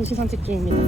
도시 산책 중입니다.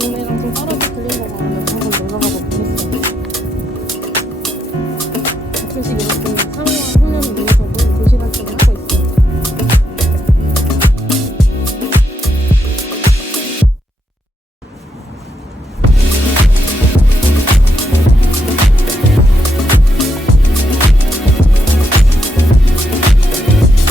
동네랑 좀 떨어져 들린 거 같아요. 한번 놀러 가보긴 했어요. 가끔씩 이렇게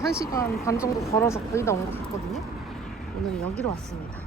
한 1시간 반 정도 걸어서 거의 다 온 것 같거든요. 오늘 여기로 왔습니다.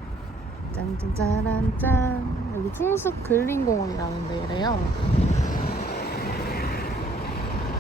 짠짠짜란짠. 여기 풍습 근린공원이라는 데래요.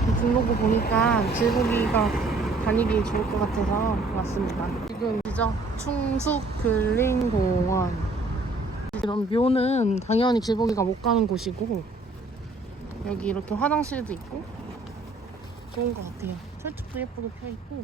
이 등록을 보니까 질고기가 다니기 좋을 것 같아서 왔습니다. 지금 이죠 충숙 근린공원. 이런 묘는 당연히 길보기가 못 가는 곳이고 여기 이렇게 화장실도 있고 좋은 것 같아요. 철쭉도 예쁘게 펴 있고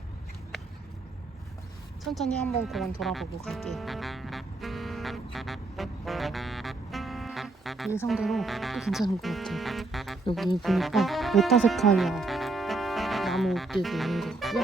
천천히 한번 공원 돌아보고 갈게요. 예상대로 꽤 괜찮은 것 같아요. 여기 보니까 메타세카이아 나무 잎들도 있는 것 같고요.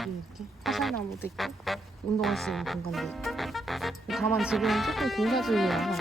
여기 이렇게 화살나무도 있고 운동할 수 있는 공간도 있고 다만 지금 조금 공사 중이라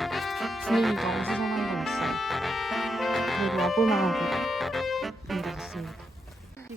분위기가 어수선한 건 있어요 그래도 와볼 만한 같습니다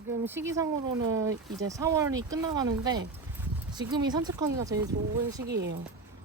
지금 시기상으로는 이제 4월이 끝나가는데 지금이 산책하기가 제일 좋은 시기예요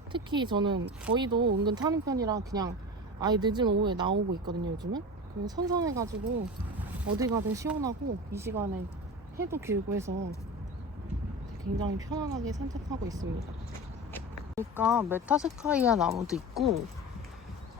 특히 저는 저희도 은근 타는 편이라 그냥 아예 늦은 오후에 나오고 있거든요 요즘은 그냥 선선해가지고 어디 가든 시원하고 이 시간에 해도 길고 해서 굉장히 편안하게 산책하고 있습니다. 그러니까 메타세카이아 나무도 있고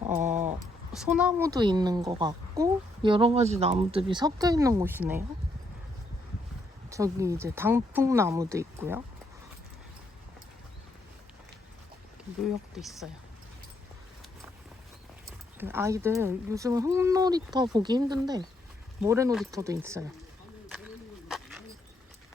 어, 소나무도 있는 것 같고 여러 가지 나무들이 섞여 있는 곳이네요. 저기 이제 당풍나무도 있고요. 묘역도 있어요. 그 아이들 요즘은 흙놀이터 보기 힘든데 모래놀이터도 있어요.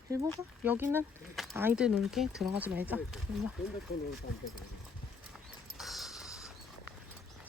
그리고 여기는 아이들 놀게 들어가지 말자.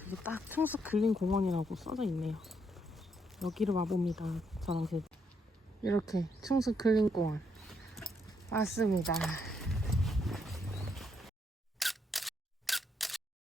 여기 딱 충숙 근린 공원이라고 써져 있네요. 여기를 와봅니다. 저랑 제 이렇게 충숙 근린 공원 왔습니다.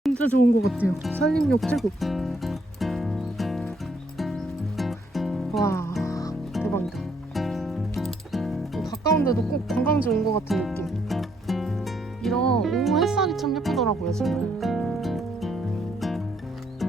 진짜 좋은 것 같아요. 산림욕 제국. 와 대박이다. 가까운데도 꼭 관광지 온 것 같은 느낌. 이런 오후 햇살이 참 예쁘더라고요.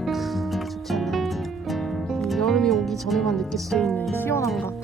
크, 좋지 않나요? 이 여름이 오기 전에만 느낄 수 있는 이 시원함과.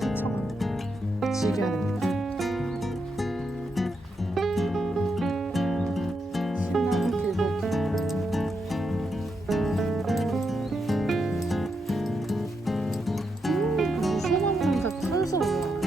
즐겨야 됩니다. 음, 털스러워요.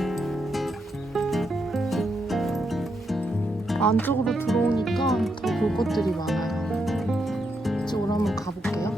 안쪽으로 들어오니까 더 볼 것들이 많아요. 이쪽으로 한번 가볼게요.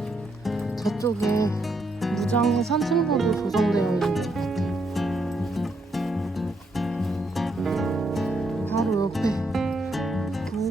저쪽에 무장의 산책로도 조성되어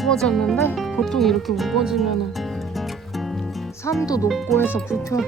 우거졌는데 보통 이렇게 우거지면은 산도 높고 해서 불편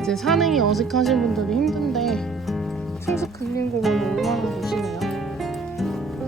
이제 산행이 어색하신 분들이 힘든데 충숙 근린공원이 얼마나 보시네요.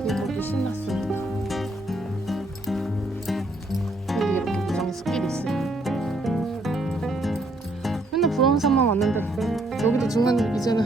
길보기 신났습니다. 여기 이렇게 무장의 숲길이 있어요. 맨날 부렁산만 왔는데 여기도 중간 이제는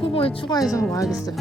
후보에 추가해서 와야겠어요.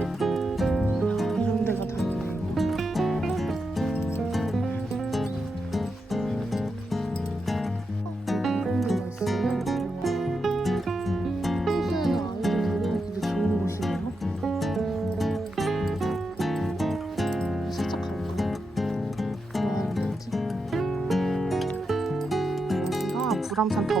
불암산 더. 와,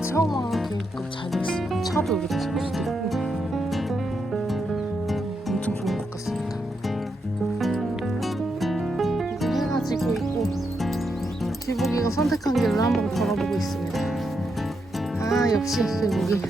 체험하기급 잘 됐어요. 차도 여기다 세울 수도 있고. 음, 엄청 좋은 것 같습니다. 해가 지고 있고 길보기가 선택한 길로 한번 걸어보고 있습니다. 아 역시 길보기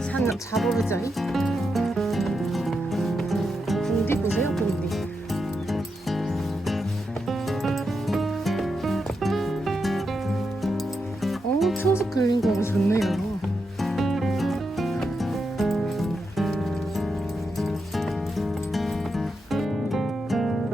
산잘 오르자이 공디 보세요 공디 그린 거 좋네요.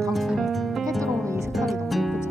방송에 해 들어오는 이 색깔이 너무 예쁘죠?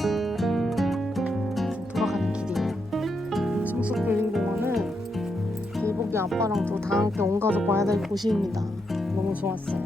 지금 돌아가는 길이에요 청소 불림공원은 길보기 아빠랑도 다 함께 온 가족 와야 될 곳입니다. 너무 좋았어요.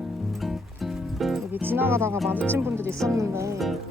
여기 지나가다가 마주친 분들이 있었는데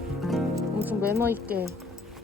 엄청 매너 있게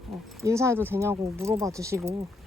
어, 인사해도 되냐고 물어봐 주시고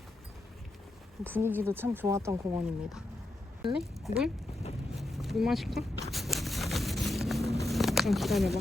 분위기도 참 좋았던 공원입니다. 할래? 물? 물 마실까? 잠 기다려봐.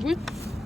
물?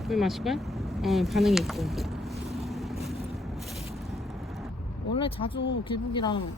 물 마실 거야? 어 반응이 있고. 원래 자주 길북이랑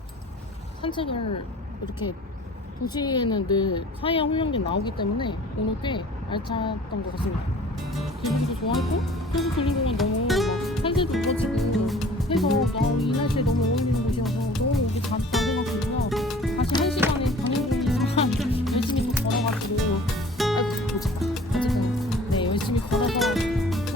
산책을 이렇게 도시에는 늘 사이야 훈련계 나오기 때문에 오늘 꽤 알찼던 것 같습니다. 기분도 좋았고 계속 들린 공간 너무 막 산세도 이어지고 해서 아, 이 날씨에 너무